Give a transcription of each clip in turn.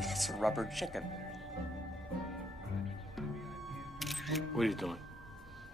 It's a rubber chicken. What are you doing?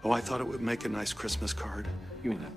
Oh, I thought it would make a nice Christmas card. You mean that.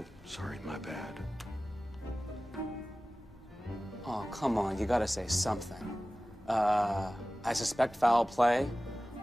Oh, sorry, my bad. Oh, come on, you gotta say something. Uh, I suspect foul play,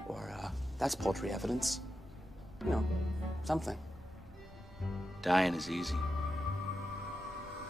or, uh, that's poultry evidence. You know, something. Dying is easy.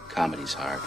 Comedy's hard.